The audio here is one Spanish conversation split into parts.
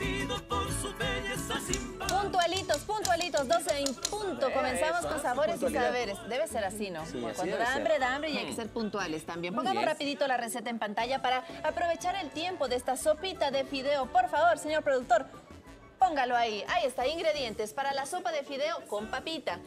conocido por su belleza sin par. Puntualitos, puntualitos, 12 en punto. Comenzamos con sabores y saberes. Debe ser así, ¿no? Sí, así Cuando da ser. hambre, da hambre y hay que ser puntuales también. Pongamos rapidito la receta en pantalla para aprovechar el tiempo de esta sopita de fideo. Por favor, señor productor, póngalo ahí. Ahí está, ingredientes para la sopa de fideo con papita.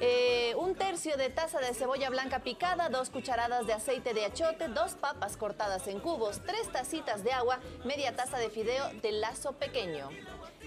Eh, un tercio de taza de cebolla blanca picada, dos cucharadas de aceite de achote, dos papas cortadas en cubos, tres tacitas de agua, media taza de fideo de lazo pequeño.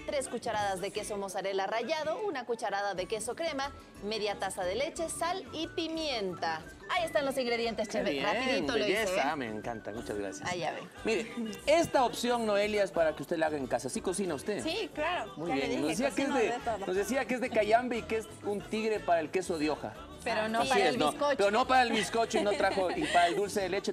Tres cucharadas de queso mozzarella rallado, una cucharada de queso crema, media taza de leche, sal y pimienta. Ahí están los ingredientes, Qué chévere. bien, Rapidito lo hice. belleza, ¿eh? me encanta, muchas gracias. Ah, ya ve. Mire, esta opción, Noelia, es para que usted la haga en casa. ¿Sí cocina usted? Sí, claro. Muy ya bien. dije, Nos decía, que es de, de todo. nos decía que es de Cayambe y que es un tigre para el queso de hoja. Pero no Así para es, el no, bizcocho. Pero no para el bizcocho y no trajo. Y para el dulce de leche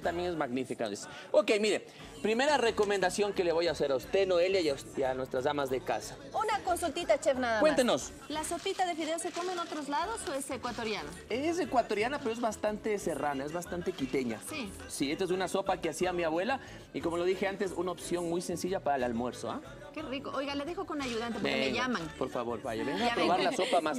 también es magnífica. Ok, mire. Primera recomendación que le voy a hacer a usted, Noelia, y a, usted- y a nuestras damas de casa. Una consultita, chef, nada más. Cuéntenos. ¿La sopita de fideo se come en otros lados o es ecuatoriana? Es ecuatoriana, pero es bastante serrana, es bastante quiteña. Sí. Sí, esta es una sopa que hacía mi abuela y como lo dije antes, una opción muy sencilla para el almuerzo. ¿ah? Qué rico. Oiga, le dejo con ayudante porque me llaman. Por favor, vaya, venga Ya a probar venga. la sopa más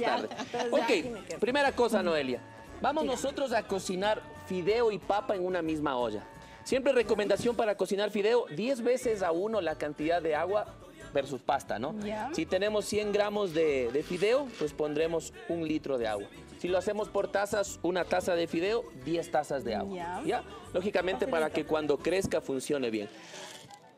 Ya, tarde. entonces Ok, primera cosa, Noelia. Vamos nosotros a cocinar fideo y papa en una misma olla. Siempre recomendación para cocinar fideo, 10 veces a uno la cantidad de agua versus pasta, ¿no? Si tenemos 100 gramos de, de fideo, pues pondremos un litro de agua. Si lo hacemos por tazas, una taza de fideo, 10 tazas de agua. Ya. ¿Ya? Lógicamente para que cuando crezca funcione bien.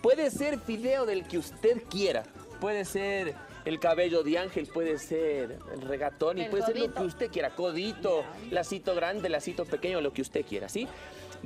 Puede ser fideo del que usted quiera. Puede ser el cabello de ángel, puede ser el regatón y puede ser lo que usted quiera. Codito, lacito grande, lacito pequeño, lo que usted quiera, ¿sí?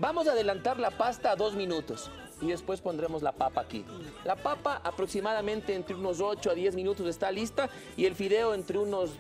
Vamos a adelantar la pasta a dos minutos y después pondremos la papa aquí. La papa aproximadamente entre unos 8 a 10 minutos está lista y el fideo entre unos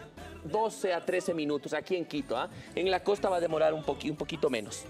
12 a 13 minutos aquí en Quito. ¿ah? En la costa va a demorar un, poqui- un poquito menos.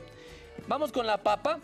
Vamos con la papa.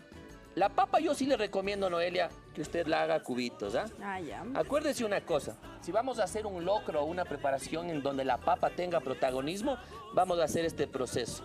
La papa yo sí le recomiendo, Noelia, que usted la haga cubitos, ¿ah? Ah, ya. Acuérdese una cosa, si vamos a hacer un locro o una preparación en donde la papa tenga protagonismo, vamos a hacer este proceso.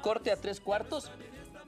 Corte a tres cuartos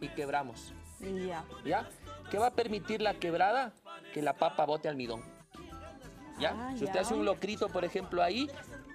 y quebramos, Ya. ¿ya? ¿Qué va a permitir la quebrada? Que la papa bote almidón, ¿ya? Ah, si usted ya. hace un locrito, por ejemplo, ahí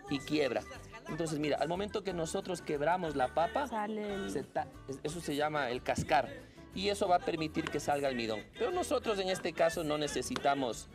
y quiebra. Entonces, mira, al momento que nosotros quebramos la papa, Sale el- se ta- es- eso se llama el cascar. Y eso va a permitir que salga almidón. Pero nosotros en este caso no necesitamos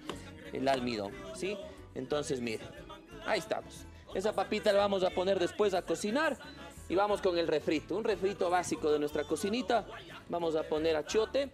el almidón, ¿sí? Entonces, mire, ahí estamos. Esa papita la vamos a poner después a cocinar y vamos con el refrito. Un refrito básico de nuestra cocinita. Vamos a poner achiote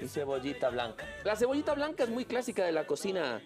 y cebollita blanca. La cebollita blanca es muy clásica de la cocina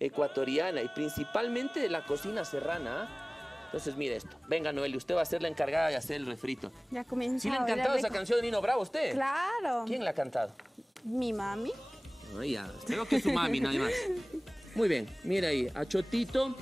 ecuatoriana y principalmente de la cocina serrana. ¿ah? Entonces, mire esto. Venga, Noel, usted va a ser la encargada de hacer el refrito. Ya comenzó. ¿Sí le ha encantado esa canción de Nino Bravo a usted? Claro. ¿Quién la ha cantado? Mi mami. Ay, ya, que es su mami, nada más. Muy bien, mira ahí, achotito.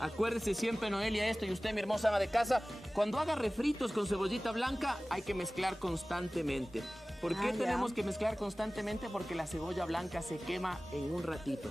Acuérdese siempre, Noelia, esto y usted, mi hermosa ama de casa, cuando haga refritos con cebollita blanca, hay que mezclar constantemente. ¿Por qué Ah, tenemos que mezclar constantemente? Porque la cebolla blanca se quema en un ratito.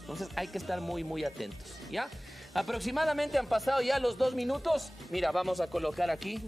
Entonces hay que estar muy, muy atentos, ¿ya? Aproximadamente han pasado ya los dos minutos. Mira, vamos a colocar aquí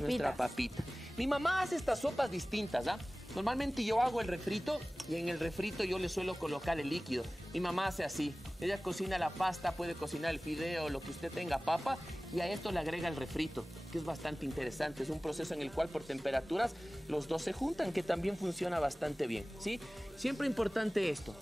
nuestra papita. Mi mamá hace estas sopas distintas, ¿ah? Normalmente yo hago el refrito y en el refrito yo le suelo colocar el líquido. Mi mamá hace así. Ella cocina la pasta, puede cocinar el fideo, lo que usted tenga, papa, y a esto le agrega el refrito, que es bastante interesante. Es un proceso en el cual por temperaturas los dos se juntan, que también funciona bastante bien, ¿sí? Siempre importante esto.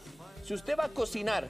Si usted va a cocinar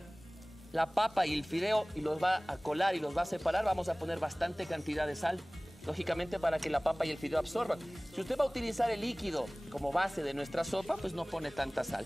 la papa y el fideo y los va a colar y los va a separar, vamos a poner bastante cantidad de sal. Lógicamente para que la papa y el fideo absorban. Si usted va a utilizar el líquido como base de nuestra sopa, pues no pone tanta sal.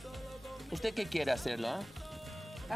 ¿Usted qué quiere hacerlo? ah?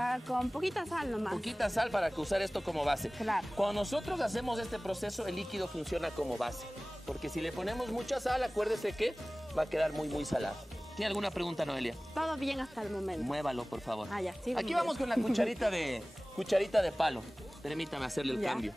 Ah, con poquita sal nomás. Poquita sal para usar esto como base. Claro. Cuando nosotros hacemos este proceso, el líquido funciona como base. Porque si le ponemos mucha sal, acuérdese que va a quedar muy, muy salado. ¿Tiene alguna pregunta, Noelia? Todo bien hasta el momento. Muévalo, por favor. Ah, ya, sigo Aquí vamos con la cucharita de, cucharita de palo. Permítame hacerle el Ya. cambio.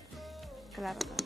Claro, claro.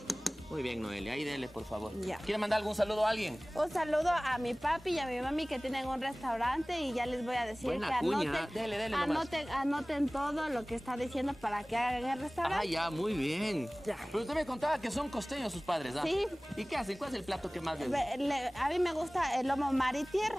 Muy bien, Noelia. Ahí dele, por favor. Ya. ¿Quiere mandar algún saludo a alguien? Un saludo a mi papi y a mi mami que tienen un restaurante y ya les voy a decir Buena que anoten. Dele, dele anoten, anoten todo lo que está diciendo para que hagan el restaurante. Ah, ya, muy bien. Ya. Pero usted me contaba que son costeños sus padres, ¿ah? Sí. ¿Y qué hacen? ¿Cuál es el plato que más les le- a mí me gusta el lomo mar y tierra.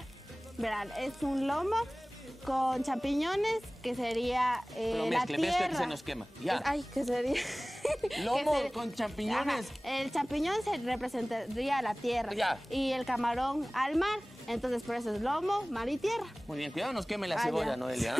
Verán, es un lomo con champiñones, que sería eh, Pero la mezcle, tierra. que se nos quema. Ya. Ay, que sería... Lomo que ser- con champiñones. Ajá, El champiñón se representaría la tierra. Ya. Y el camarón al mar. Entonces, por eso es lomo, mar y tierra. Muy bien, cuidado, nos queme la Ah, cebolla. Noelia.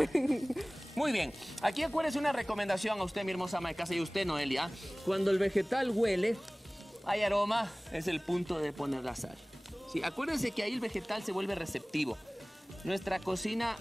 Muy bien. Aquí acuérdese una recomendación a usted, mi hermosa ama de casa, y usted, Noelia. Cuando el vegetal huele, hay aroma, es el punto de poner la sal. Sí, acuérdense que ahí el vegetal se vuelve receptivo. Nuestra cocina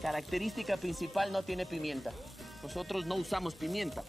característica principal no tiene pimienta. Nosotros no usamos pimienta.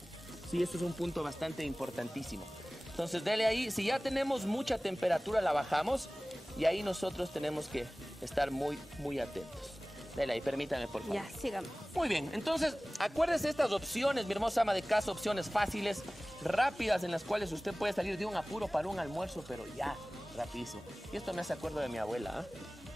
Sí, esto es un punto bastante importantísimo. Entonces, dele ahí. Si ya tenemos mucha temperatura, la bajamos. Y ahí nosotros tenemos que estar muy, muy atentos. Dele ahí, permítame, por favor. Ya, síganme. Muy bien, entonces acuérdese estas opciones, mi hermosa ama de casa, opciones fáciles, rápidas, en las cuales usted puede salir de un apuro para un almuerzo, pero ya, rapidísimo. Y esto me hace acuerdo de mi abuela. ¿ah?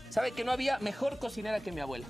¿Sabe que no había mejor cocinera que mi abuela?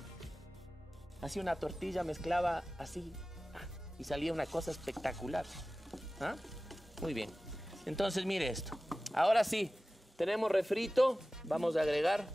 Hacía una tortilla, mezclaba así y salía una cosa espectacular. ¿Ah? Muy bien. Entonces mire esto. Ahora sí, tenemos refrito, vamos a agregar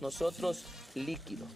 nosotros líquido.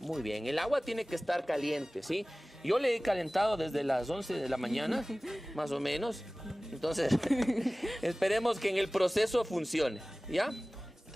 Muy bien, el agua tiene que estar caliente, ¿sí? Yo le he calentado desde las 11 de la mañana, más o menos. Entonces, esperemos que en el proceso funcione, ¿ya?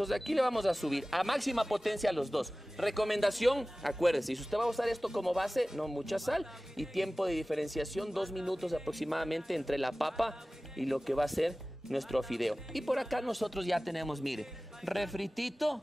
Entonces aquí le vamos a subir a máxima potencia los dos. Recomendación, acuérdese, si usted va a usar esto como base, no mucha sal y tiempo de diferenciación, dos minutos aproximadamente entre la papa y lo que va a ser nuestro fideo. Y por acá nosotros ya tenemos, mire, refritito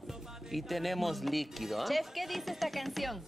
y tenemos líquido. ¿ah? Chef, ¿qué dice esta canción?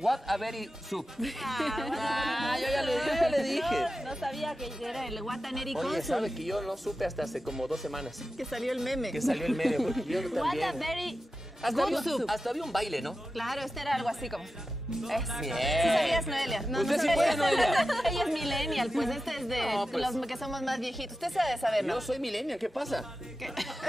What a very soup. Ah, yo ya le, yo ya le dije. No, no sabía que era el Guataneri Oye, Consul. sabe que yo no supe hasta hace como dos semanas Que salió el meme. que salió el medio, porque yo What a también. very Hasta había, hasta había un baile, ¿no? Claro, este era algo así como. Bien. Sí sabías, Noelia. Usted sí puede, Noelia. Ella es millennial, pues este es de No, pues. los que somos más viejitos. Usted de saber, ¿no? Yo soy milenia, ¿qué pasa?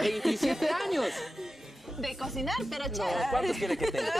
27 años. De cocinar, pero No, chévere. ¿cuántos quiere que tenga?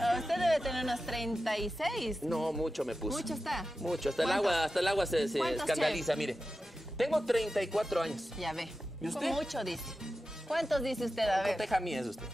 Ah, Usted debe tener unos 36. No, mucho me puse. Mucho está. Mucho, hasta el agua, hasta el agua se, se ¿Cuántos, escandaliza, mire. Tengo 34 años. Ya ve. ¿Y usted? Mucho dice. ¿Cuántos dice usted? A ver. Coteja mía es usted.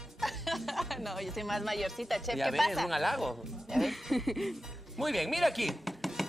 no, yo soy más mayorcita, chef. Ya ¿Qué ve, pasa? es un halago. Ya ve. Muy bien, mira aquí.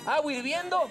Agua hirviendo.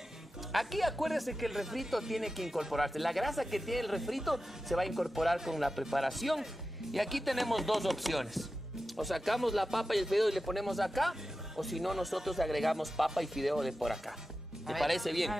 Aquí acuérdese que el refrito tiene que incorporarse. La grasa que tiene el refrito se va a incorporar con la preparación. Y aquí tenemos dos opciones. O sacamos la papa y el fideo y le ponemos acá. O si no, nosotros agregamos papa y fideo de por acá. ¿Te A ver, parece bien?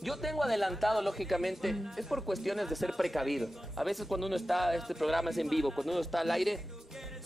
Yo tengo adelantado, lógicamente, es por cuestiones de ser precavido. A veces cuando uno está, este programa es en vivo, cuando uno está al aire,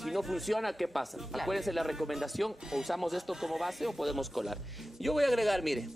si no funciona, ¿qué pasa? Acuérdense la recomendación, o usamos esto como base o podemos colar. Yo voy a agregar, mire,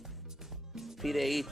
fideíto.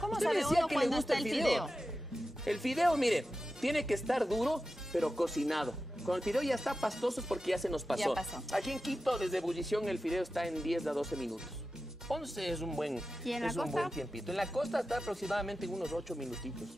¿Cómo Usted sabe decía uno que le gusta está el el fideo? El fideo, mire, tiene que estar duro, pero cocinado. Cuando el fideo ya está pastoso porque ya se nos pasó. Ya pasó. Aquí en Quito, desde ebullición, el fideo está en 10 a 12 minutos. 11 es un buen, ¿Y en la es un costa? buen tiempito. En la costa está aproximadamente en unos 8 minutitos.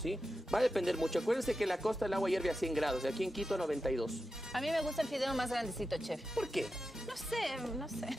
¿Sí? Va a depender mucho. Acuérdense que en la costa el agua hierve a 100 grados, aquí en Quito a 92. A mí me gusta el fideo más grandecito, chef. ¿Por qué? No sé, no sé.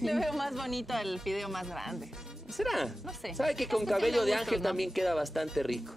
Le veo más bonito el fideo más grande. ¿Será? No sé. ¿Sabe que con cabello de ángel también queda bastante rico?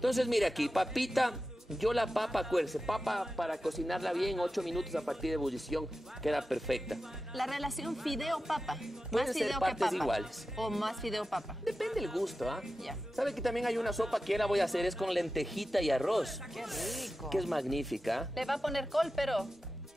Entonces, mira aquí, papita. Yo la papa, acuérdense, papa para cocinarla bien, 8 minutos a partir de ebullición, queda perfecta. La relación fideo-papa. Pueden Más ser fideo que partes papa. iguales. O más fideo-papa. Depende del gusto, ¿ah? Ya. ¿Sabe que también hay una sopa que ahora voy a hacer? Es con lentejita y arroz, Qué rico. que es magnífica. Le va a poner col, pero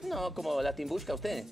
No, como la timbushka usted.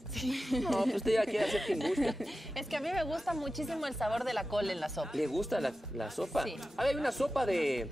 No, pues usted ya quiere hacer timbushka. es que a mí me gusta muchísimo el sabor de la col en la sopa. ¿Le gusta la, la sopa? Sí. A ver, hay una sopa de,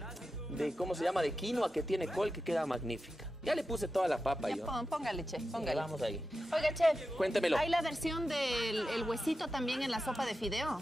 de, ¿cómo se llama? De quinoa que tiene col que queda magnífica. Ya le puse toda la papa Ya, yo. pon- póngale, chef, póngale. Vamos ahí. Oiga, chef. Cuéntemelo. ¿Hay la versión del el huesito también en la sopa de fideo?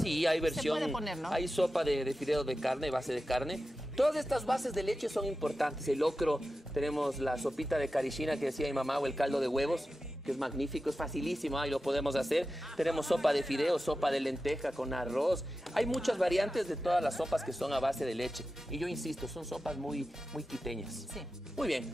Sí, hay versión. puede poner, ¿no? Hay sopa de, de fideo de carne, base de carne. Todas estas bases de leche son importantes. El ocro, tenemos la sopita de carichina que decía mi mamá o el caldo de huevos, que es magnífico, es facilísimo, ahí lo podemos hacer. Tenemos sopa de fideo, sopa de lenteja con arroz. Hay muchas variantes de todas las sopas que son a base de leche. Y yo insisto, son sopas muy, muy quiteñas. Sí. Muy bien,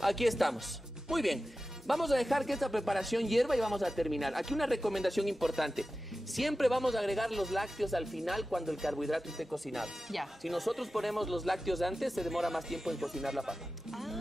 aquí estamos. Muy bien, vamos a dejar que esta preparación hierva y vamos a terminar. Aquí una recomendación importante. Siempre vamos a agregar los lácteos al final cuando el carbohidrato esté cocinado. Ya. Si nosotros ponemos los lácteos antes, se demora más tiempo en cocinar la papa. Ah.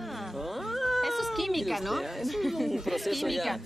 Química, ¿no? Usted, Es un proceso Química. ya.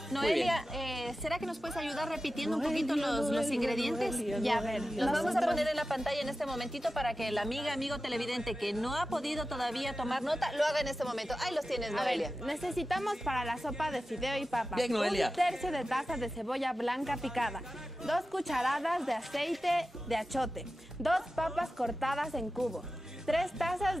Noelia, eh, ¿será que nos puedes ayudar repitiendo un poquito los, los ingredientes? Ya, a ver, Los vamos a poner en la pantalla en este momentito para que la amiga, amigo televidente que no ha podido todavía tomar nota, lo haga en este momento. Ahí los tienes, A Noelia. ver, necesitamos para la sopa de fideo y papa Bien, Noelia. un tercio de taza de cebolla blanca picada, dos cucharadas de aceite de achote, dos papas cortadas en cubo, tres tazas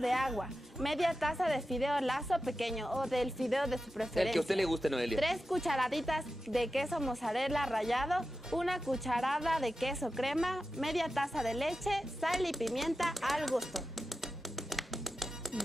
de agua, media taza de fideo lazo pequeño o del fideo de su preferencia. El que a usted le guste, Noelia. Tres cucharaditas de queso mozzarella rallado, una cucharada de queso crema, media taza de leche, sal y pimienta al gusto.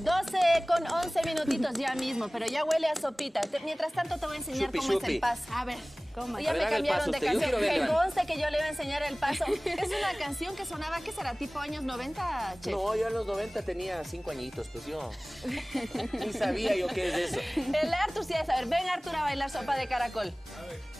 12 con 11 minutitos ya mismo, pero ya huele a sopita. Te- mientras tanto te voy a enseñar Chupi, cómo es el paso. A ver, ¿cómo? Ya A ver, me el cambiaron paso de canción. Que conste que yo le iba a enseñar el paso. Es una canción que sonaba, ¿qué será? ¿Tipo años 90, Chef? No, yo en los 90 tenía 5 añitos, pues yo ni sabía yo qué es eso. El Artur sí debe saber. Ven, Artur, a bailar sopa de caracol.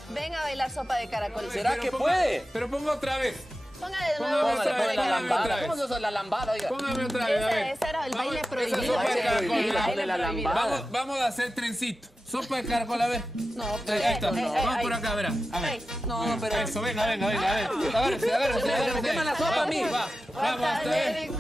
Ven a bailar sopa de caracol. ¿Será Pero que ponga- puede? Pero ponga otra vez. Ponga de nuevo otra sopa vez, de la otra lambada. ¿Cómo se usa la lambada? Oiga. Póngame otra vez. a Ese- ver. ese era el Vamos, baile esa prohibido. sopa de Ese caracol. prohibido, Vamos, baile lambada. Vamos, vamos a hacer trencito. Sopa de caracol, a ver. No, Ahí pero... está. eh, eh, Vamos ay. por acá, verá. A ver. Ay. No, pero... Eso, venga, venga, venga, a ver. Agárrese, agárrese, Se me agárrese. quema la sopa a mí. Va, vamos, hasta ver. Eh,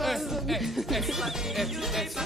eso.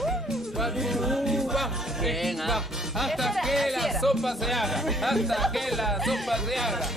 Va, uh, va, Venga. Hasta que la sopa se haga. Hasta que la sopa se haga.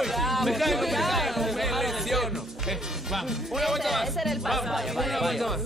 Uy, me caigo, me caigo, me lesiono. Eh, Vamos, una vuelta más. ese era el paso. Una vuelta más.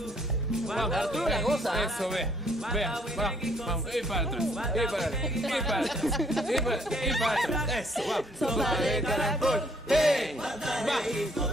Vamos, Arturo la goza. Eso, ve. Vea, va, vamos. Y para atrás, y para atrás, y para atrás, y para, y para atrás. Eso, vamos. Sopa de caracol. ¡Hey! Va.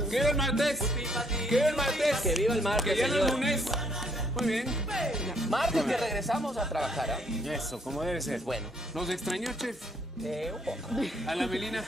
Que viva el martes. Que viva el martes. Que viva el martes, Que es señor. lunes. Muy bien. Martes que regresamos a trabajar, ¿ah? Eso, como debe ser. Bueno, ¿Nos extrañó, chef? eh, un poco. ¿A la Melina?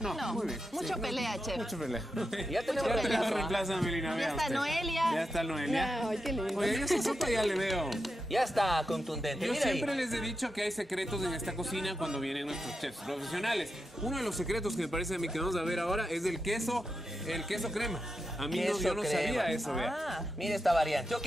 No. No, muy bien. mucho Sí, pelea, chef. Mucho pelea. Ya tenemos Ya reemplazo, tenemos reemplazo a Melina, Ya está. Noelia. Ya está Noelia. Ay, qué lindo. Oye, yo esa sopa ya le veo. Ya está contundente. Yo Mira ahí. siempre les he dicho que hay secretos en esta cocina cuando vienen nuestros chefs profesionales. Uno de los secretos que me parece a mí que vamos a ver ahora es el queso, el queso crema. A mí no, yo no crema. sabía eso, vea. Ah, mire esta variante. Ok.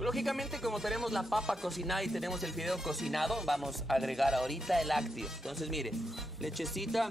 Lógicamente, como tenemos la papa cocinada y tenemos el fideo cocinado, vamos a agregar ahorita el lácteo. Entonces, mire, lechecita.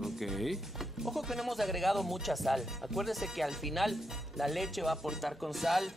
Ok. Ojo que no hemos agregado mucha sal. Acuérdese que al final la leche va a aportar con sal,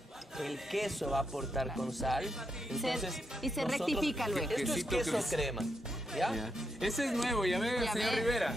el queso va a aportar con sal. Entonces, y se nosotros- rectifica luego. Esto es queso crema. ¿Ya? Ese es nuevo, ya ve, Ya señor ve. Rivera.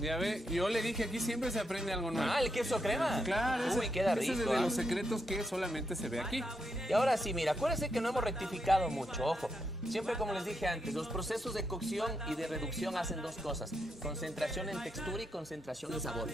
Ya ve, yo le dije aquí siempre se aprende algo nuevo. Ah, el queso crema. Claro, Uy, ese, queda ese rico. es de ¿ah? los secretos que solamente se ve aquí. Y ahora sí, mira, acuérdense que no hemos rectificado mucho, ojo. Siempre como les dije antes, los procesos de cocción y de reducción hacen dos cosas. Concentración en textura y concentración en sabor.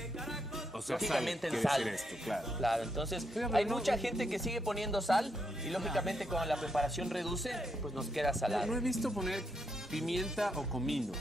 O sea, sal, Lógicamente en quiere sal. decir esto, claro. Claro, entonces hay mucha gente que sigue poniendo sal y lógicamente cuando la preparación reduce, pues nos queda salado. no he visto poner pimienta o comino.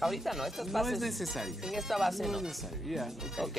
Ahorita no, estas No bases... es necesario. En esta base No no. es necesario, ya. ok. Ok.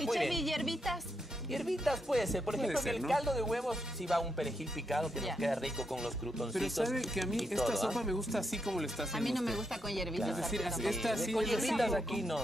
Y Muy Chevy, bien. hierbitas. Hierbitas puede ser. Por Puede ejemplo, ser, en el ¿no? caldo de huevos sí va un perejil picado que nos queda rico con los crutoncitos. Pero sabe que a mí y esta todo, ¿ah? sopa me gusta así como le está A haciendo mí no me gusta con hierbitas. Es decir, así- esta sí con hierbitas aquí no.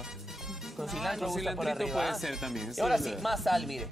Con cilantro Con gusta por arriba. puede ¿ah? ser también, Y ahora sí, más sal, mire.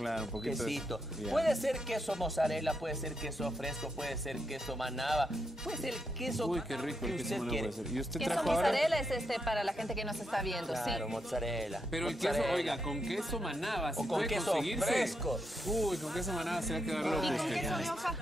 Claro, un poquito. de- Quesito. Puede ser queso mozzarella, puede ser queso fresco, puede ser queso manaba, puede ser queso Uy, qué rico el queso usted manaba quiere. puede ser. Y usted Queso trajo ahora... mozzarella es este para la gente que nos está viendo, Claro, sí. mozzarella. Pero el queso, oiga, con queso manaba, si O con puede queso conseguirse. fresco. Uy, con queso manaba será que darlo Y con usted. queso de hoja,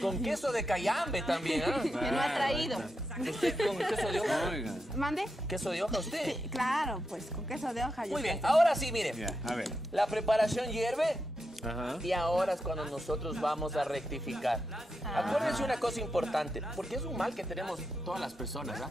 Con queso de cayambe también, ¿ah? que no ha traído. ¿Usted con queso de hoja? Oiga. ¿Mande? ¿Queso de hoja usted? Sí, claro, pues con queso de hoja. ya Muy bien, ahora sí, mire. Ya, a ver. La preparación hierve Ajá. y ahora es cuando nosotros vamos a rectificar. Acuérdense una cosa importante, porque es un mal que tenemos todas las personas, ¿ah?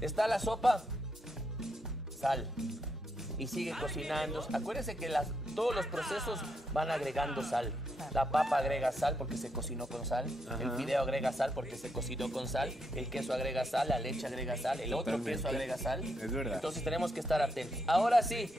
Está la sopa, sal, y sigue cocinando. Acuérdense que las, todos los procesos van agregando sal. La papa agrega sal porque se cocinó con sal, el fideo agrega sal porque se cocinó con sal, el queso agrega sal, la leche agrega sal, el otro Totalmente. queso agrega sal. Es verdad. Entonces tenemos que estar atentos. Ahora sí,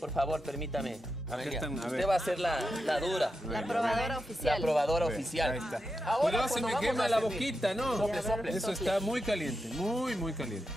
por favor, permítame. Amelia, están? A usted ver. va a ser la, la dura. La probadora La oficial. probadora Ve, oficial. Ahí está. Ahora, Cuidado, se me quema la boquita, ¿no? Sople, sople, Eso sople. está muy caliente, muy, muy caliente.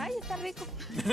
Ay, está rico.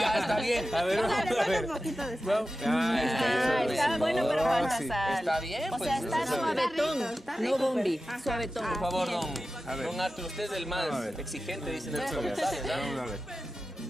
Ya, está bien. A ver, No, vamos a ver. un poquito de sal. Ah, está eso, está bueno, pero falta sí. sal. Está bien, O pues, sea, eso está bien. suavetón, Está no bombi, suavetón. Por favor, don, A ver. don Arturo, usted es el más exigente, dicen en los Vamos a ver. comentarios. Vamos a ver.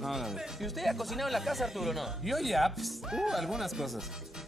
Vamos a ver. ¿Y usted ha cocinado en la casa, Arturo, no? Yo ya, pues, uh, algunas cosas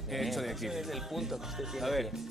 he hecho de aquí. Ese es el punto que usted tiene A ver. aquí.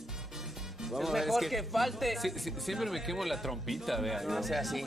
Vamos es mejor que... falte... Siempre me quemo la trompita, vea. No sea así.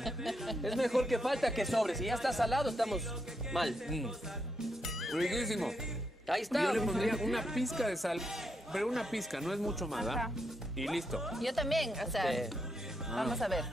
Es mejor que falta que sobre. Si ya está salado, estamos mal. Mm. Riquísimo. Ahí está. Yo le pondría una pizca de sal, pero una pizca, no es mucho más, ¿ah? Y listo. Yo también, o sea, vamos a ver.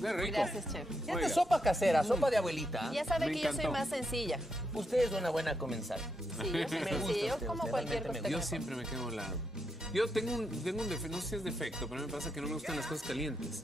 Qué rico. Gracias, chef. Esta Oiga. es sopa casera, sopa de abuelita. Ya sabe Me que yo soy más sencilla. Usted es una buena comensal. Sí, yo soy Me como cualquier cosa. Yo siempre me quemo la... Yo tengo un, tengo un defecto, no sé si es defecto, pero me pasa que no me gustan las cosas calientes.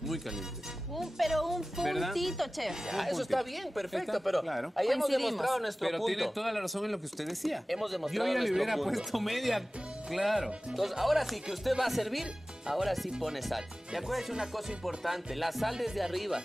Muy calientes. Un, pero un ¿Verdad? puntito, chef. Eso puntito. está bien, perfecto, Está, pero claro. ahí hemos demostrado nuestro Pero punto. tiene toda la razón en lo que usted decía. Hemos demostrado Yo ya le hubiera punto. puesto media, claro. Entonces, ahora sí que usted va a servir, ahora sí pone sal. Y acuérdese una cosa importante, la sal desde arriba,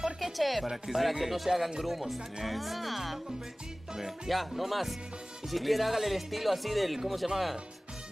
¿Por qué, chef? Para que, para que no se hagan grumos. Eso, Ah. Ya, no más. Y si quiere, hágale el estilo así del, ¿cómo se llama?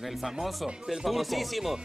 Del famoso. Del turco. famosísimo.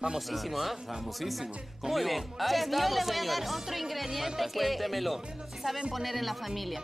Famosísimo, ¿ah? Famosísimo. Muy Conmigo. bien. Ahí chef, yo le voy a dar señores. otro ingrediente que Cuéntemelo. saben poner en la familia.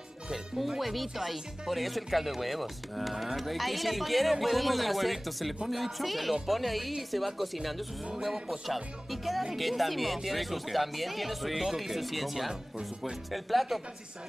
Un huevito ahí. Por eso el caldo de huevos. Ah, que Ahí sí. le si ponen quiere, un ¿Y cómo es podemos el hacer- huevito? ¿Se le pone ahí choco? Sí. Se lo pone ahí y se va cocinando. Eso es un huevo pochado. Y queda Que riquísimo. también tiene, Rico su, que- también tiene su Rico toque y que- su ciencia. cómo no, por supuesto. El plato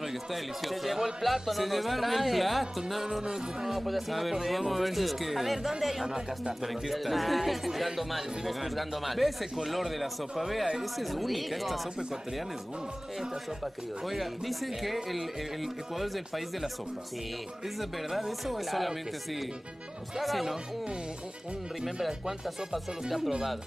Oiga, está delicioso. se llevó el plato, no Se nos llevaron trae. el plato. No, no, no. No, pues así a no ver, podemos. vamos a ver si es que... A ver, ¿dónde hay Ah, un no, acá está. Pero aquí está. Estuvimos juzgando mal, Vegano. Juzgando mal. Ve ese color de la sopa, vea, esa es única, esta sopa ecuatoriana es única. Esta sopa criolla. Oiga, dicen que el, el Ecuador es el país de la sopa. Sí. ¿Es verdad eso o es Claro solamente que así? sí. Usted haga Sí, ¿no? un, un, un remember de cuántas sopas solo usted ha probado.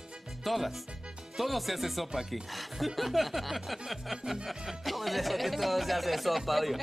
Todas. Todo se hace sopa aquí. ¿Cómo es eso que todo se hace sopa, oye?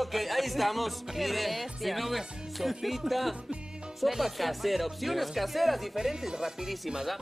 ok, ahí estamos. Mire, Si no ve, sopita. Sopa casera, opciones caseras diferentes, rapidísimas, ¿ah?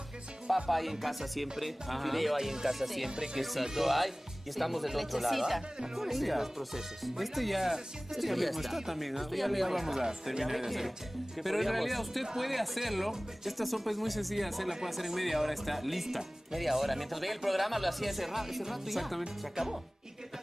Papa hay en casa siempre, fideo hay en casa siempre, quesito hay, y estamos del otro lado. ¿ah? Acuérdense de Oiga. los procesos. este ya, ya ya mismo está. está también, ¿ah? Esto ya, vamos a terminar de que Pero en realidad usted puede hacerlo. Esta sopa es muy sencilla de hacer, la puede hacer en media hora, está lista. Media hora, mientras veía el programa lo hacía ese rato, ese rato y ya. Se acabó.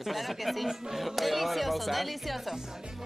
Claro que sí. Delicioso, delicioso.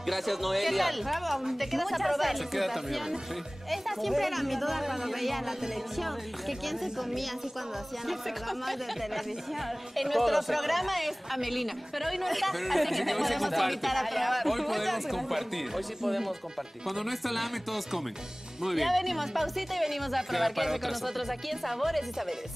Gracias, ¿Qué Noelia. tal? Bravo. ¿Te quedas a probar? Se queda también. felicitaciones. Sí. Esa siempre era mi duda cuando veía la televisión. Que quién se comía así cuando hacían los programas de televisión. En nuestro programa es Amelina, pero hoy no está, así que te podemos invitar a probar. Hoy podemos compartir. Hoy sí podemos compartir. Cuando no está la AME, todos comen. Muy bien. Ya venimos, pausita y venimos a probar. Quédense con nosotros aquí en Sabores y Saberes.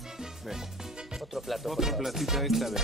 Otro plato. Otro platito esta vez.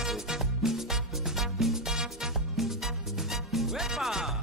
Zepa.